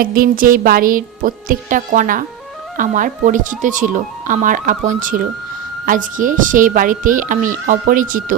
একদিন যেই বাড়ির প্রত্যেকটা কণা আমার পরিচিত ছিল, আমার আপন ছিল। আজকে সেই বাড়িতেই আমি অপরিচিত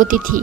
অতিথি।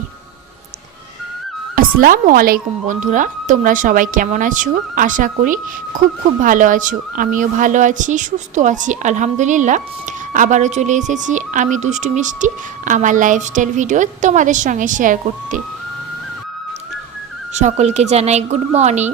আসসালামু আলাইকুম বন্ধুরা, তোমরা সবাই কেমন আছো? আশা করি খুব খুব ভালো আছো। আমিও ভালো আছি, সুস্থ আছি, আলহামদুলিল্লাহ। আবারও চলে এসেছি আমি দুষ্টু মিষ্টি, আমার লাইফস্টাইল ভিডিও তোমাদের সঙ্গে শেয়ার করতে। সকলকে জানাই গুড মর্নিং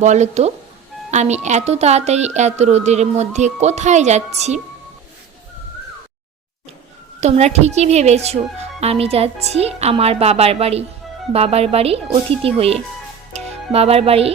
বলো তো আমি এত তাড়াতাড়ি এত রোদের মধ্যে কোথায় যাচ্ছি? তোমরা ঠিকই ভেবেছো, আমি যাচ্ছি আমার বাবার বাড়ি বাবার বাড়ি অতিথি হয়ে। বাবার বাড়ি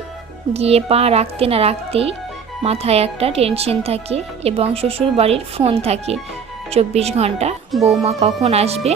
গিয়ে পা রাখতে না রাখতেই মাথায় একটা টেনশন থাকে এবং শ্বশুর বাড়ির ফোন থাকে, চব্বিশ ঘণ্টা, বৌমা কখন আসবে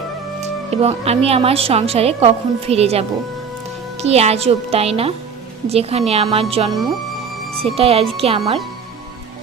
এবং আমি আমার সংসারে কখন ফিরে যাব? কি আজব, তাই না? যেখানে আমার জন্ম, সেটাই আজকে আমার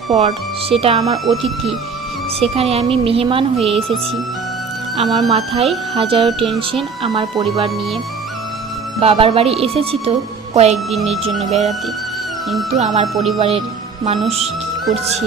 পর, সেটা আমার অতিথি। সেখানে আমি মেহমান হয়ে এসেছি। আমার মাথায় হাজারো টেনশন আমার পরিবার নিয়ে। বাবার বাড়ি এসেছি তো কয়েকদিনের জন্য বেড়াতে। কিন্তু আমার পরিবারের মানুষ কী করছে?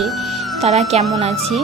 তারা কেমন আছে?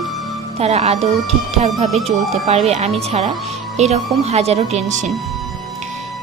তারা আদৌ ঠিকঠাকভাবে চলতে পারবে আমি ছাড়া? এরকম হাজারো টেনশন।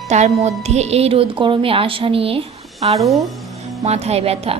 তার মধ্যে এই রোদ গরমে আসা নিয়ে আরও মাথায় ব্যথা।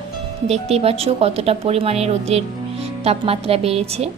দেখতেই পাচ্ছ কতটা পরিমাণে রোদ্রের তাপমাত্রা বেড়েছে।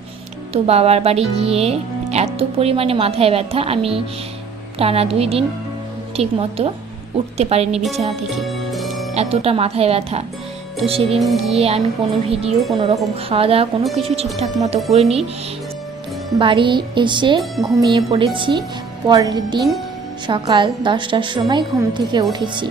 তো বাবার বাড়ি গিয়ে এত পরিমাণে মাথায় ব্যথা, আমি টানা দুই দিন ঠিকমতো উঠতে পারিনি বিছানা থেকে। এতটা মাথায় ব্যথা। তো সেদিন গিয়ে আমি কোনো ভিডিও, কোনো রকম খাওয়া দাওয়া কোনো কিছু ঠিকঠাক মতো করিনি। বাড়ি এসে ঘুমিয়ে পড়েছি। পরের দিন সকাল দশটার সময় ঘুম থেকে উঠেছি।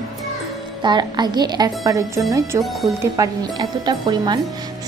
তার আগে একবারের জন্য চোখ খুলতে পারিনি। এতটা পরিমাণ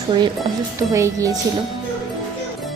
শরীর অসুস্থ হয়ে গিয়েছিল।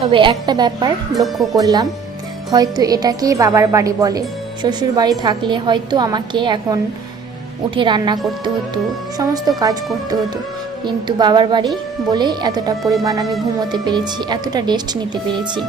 তবে একটা ব্যাপার লক্ষ্য করলাম, হয়তো এটাকেই বাবার বাড়ি বলে। শ্বশুর বাড়ি থাকলে হয়তো আমাকে এখন উঠে রান্না করতে হতো, সমস্ত কাজ করতে হতো। কিন্তু বাবার বাড়ি বলেই এতটা পরিমাণ আমি ঘুমোতে পেরেছি, এতটা রেস্ট নিতে পেরেছি।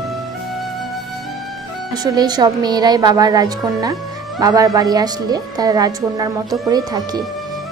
আসলে সব মেয়েরাই বাবার রাজকন্যা। বাবার বাড়ি আসলে তারা রাজকন্যার মতো করেই থাকে,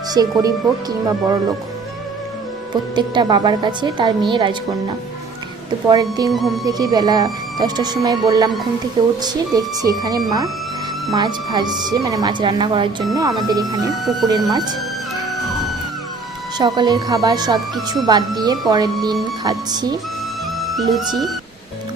সে গরিব হোক কিংবা বড় লোক। প্রত্যেকটা বাবার কাছে তার মেয়ে রাজকন্যা। তো পরের দিন ঘুম থেকে বেলা দশটার সময় বললাম, ঘুম থেকে উঠছি, দেখছি এখানে মা। মাছ ভাজছে মানে মাছ রান্না করার জন্য আমাদের এখানে পুকুরের মাছ। সকালের খাবার সব কিছু বাদ দিয়ে পরের দিন খাচ্ছি, লুচি।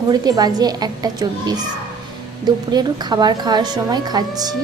ঘড়িতে বাজে একটা চব্বিশ। দুপুরের খাবার খাওয়ার সময় খাচ্ছি,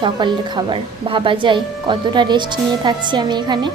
সকালের খাবার। ভাবা যায়, কতটা রেস্ট নিয়ে থাকছি আমি এখানে।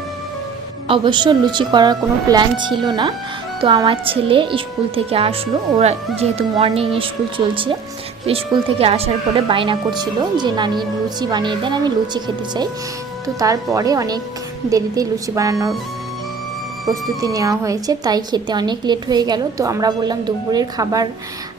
অবশ্য লুচি করার কোনো প্ল্যান ছিল না, তো আমার ছেলে স্কুল থেকে আসলো। ওরা যেহেতু মর্নিং স্কুল চলছে স্কুল থেকে আসার পরে বায়না করছিল যে, নানি, লুচি বানিয়ে দেন, আমি লুচি খেতে চাই। তো তারপরে অনেক দেরিতে লুচি বানানোর প্রস্তুতি নেওয়া হয়েছে, তাই খেতে অনেক লেট হয়ে গেল। তো আমরা বললাম, দুপুরের খাবার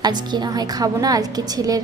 আজকে না হয় খাব না, আজকে ছেলের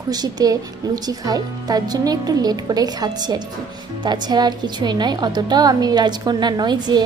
খুশিতে লুচি খাই। তার জন্য একটু লেট করে খাচ্ছি আর কি। তাছাড়া আর কিছুই নয়, অতটাও আমি রাজকন্যা নই যে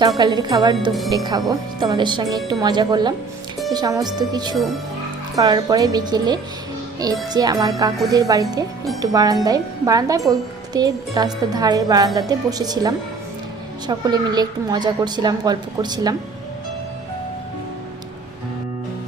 সকালের খাবার দুপুরে খাব। তোমাদের সঙ্গে একটু মজা করলাম। তো সমস্ত কিছু করার পরে বিকেলে এর যে আমার কাকুদের বাড়িতে একটু বারান্দায় বারান্দায় বলতে রাস্তার ধারের বারান্দাতে বসেছিলাম। সকলে মিলে একটু মজা করছিলাম, গল্প করছিলাম।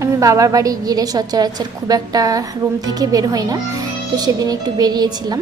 আমি বাবার বাড়ি গেলে সচরাচর খুব একটা রুম থেকে বের হই না, তো সেদিন একটু বেরিয়েছিলাম।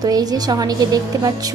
তো এই যে সহানিকে দেখতে পাচ্ছ,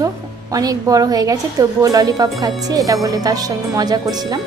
অনেক বড় হয়ে গেছে তো তবুও ললিপপ খাচ্ছে, এটা বলে তার সঙ্গে মজা করছিলাম।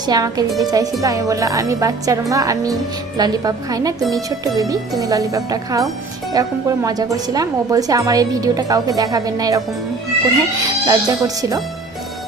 সে আমাকে দিতে চাইছিল, আমি বললাম, আমি বাচ্চার মা, আমি ললিপপ খাই না, তুমি ছোট্ট বেবি, তুমি ললিপপটা খাও। এরকম করে মজা করছিলাম। ও বলছে, আমার এই ভিডিওটা কাউকে দেখাবেন না, এরকম করে লজ্জা করছিল।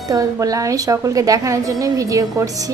তো বললাম, আমি সকলকে দেখানোর জন্যই ভিডিও করছি।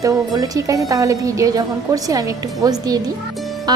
তো ও বলল, ঠিক আছে, তাহলে ভিডিও যখন করছি, আমি একটু পোস্ট দিয়ে দিই।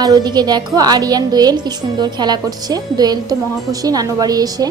আর ওদিকে দেখো, আরিয়ান দোয়েল কি সুন্দর খেলা করছে। দোয়েল তো মহাখুশি নানু বাড়ি এসে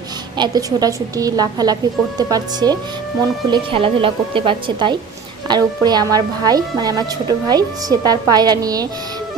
এত ছোটাছুটি, লাফালাফি করতে পারছে, মন খুলে খেলাধুলা করতে পারছে তাই। আর উপরে আমার ভাই মানে আমার ছোট ভাই, সে তার পায়রা নিয়ে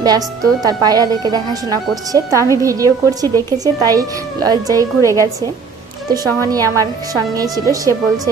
ব্যস্ত, তার পায়রাদেরকে দেখাশোনা করছে। তো আমি ভিডিও করছি, দেখেছে, তাই লজ্জায় ঘুরে গেছে। তো সহনী আমার সঙ্গেই ছিল। সে বলছে,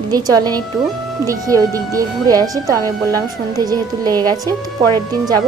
দিদি, চলেন একটু দিঘি ওই দিক দিয়ে ঘুরে আসি। তো আমি বললাম, সন্ধে যেহেতু লেগে গেছে, তো পরের দিন যাব।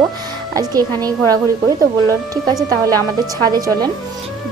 আজকে এখানেই ঘোরাঘুরি করি। তো বলল, ঠিক আছে, তাহলে আমাদের ছাদে চলেন।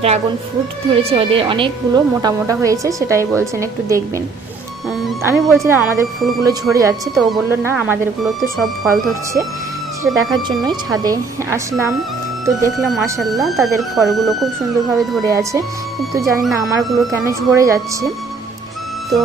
ড্রাগন ফ্রুট ধরেছে ওদের অনেকগুলো, মোটা মোটা হয়েছে, সেটাই বলছেন, একটু দেখবেন। আমি বলছিলাম, আমাদের ফুলগুলো ঝরে যাচ্ছে। তো ও বলল, না, আমাদেরগুলো তো সব ফল ধরছে। সেটা দেখার জন্যই ছাদে আসলাম। তো দেখলাম মাসাল্লাহ তাদের ফলগুলো খুব সুন্দরভাবে ধরে আছে। কিন্তু জানি না আমারগুলো কেন ঝরে যাচ্ছে। তো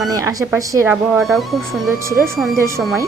মানে আশেপাশের আবহাওয়াটাও খুব সুন্দর ছিল সন্ধ্যের সময়।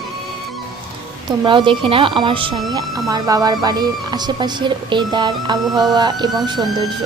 তোমরাও দেখে নাও আমার সঙ্গে, আমার বাবার বাড়ির আশেপাশের ওয়েদার আবহাওয়া এবং সৌন্দর্য।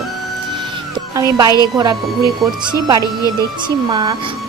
আমি বাইরে ঘোরাঘুরি করছি, বাড়ি গিয়ে দেখছি মা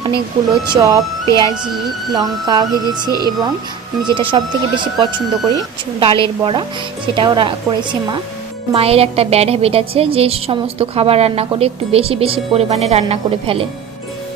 অনেকগুলো চপ, পেঁয়াজি, লঙ্কা ভেজেছে এবং আমি যেটা সব থেকে বেশি পছন্দ করি ডালের বড়া, সেটাও করেছে মা। মায়ের একটা ব্যাড হ্যাবিট আছে যে সমস্ত খাবার রান্না করে একটু বেশি বেশি পরিমাণে রান্না করে ফেলে।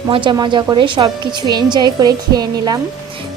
মজা মজা করে সব কিছু এনজয় করে খেয়ে নিলাম।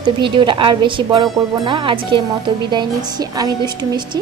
তো ভিডিওটা আর বেশি বড় করব না, আজকের মতো বিদায় নিচ্ছি। আমি দুষ্টু মিষ্টি।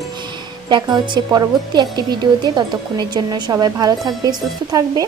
দেখা হচ্ছে পরবর্তী একটি ভিডিওতে। ততক্ষণের জন্য সবাই ভালো থাকবে, সুস্থ থাকবে।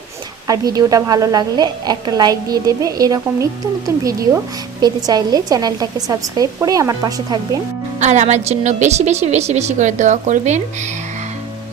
আর ভিডিওটা ভালো লাগলে একটা লাইক দিয়ে দেবে। এরকম নিত্য নতুন ভিডিও পেতে চাইলে চ্যানেলটাকে সাবস্ক্রাইব করে আমার পাশে থাকবেন। আর আমার জন্য বেশি বেশি বেশি বেশি করে দোয়া করবেন।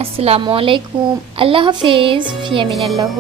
আসসালামু আলাইকুম। আল্লাহ হাফিজ। ফিয়ামিন আল্লাহ।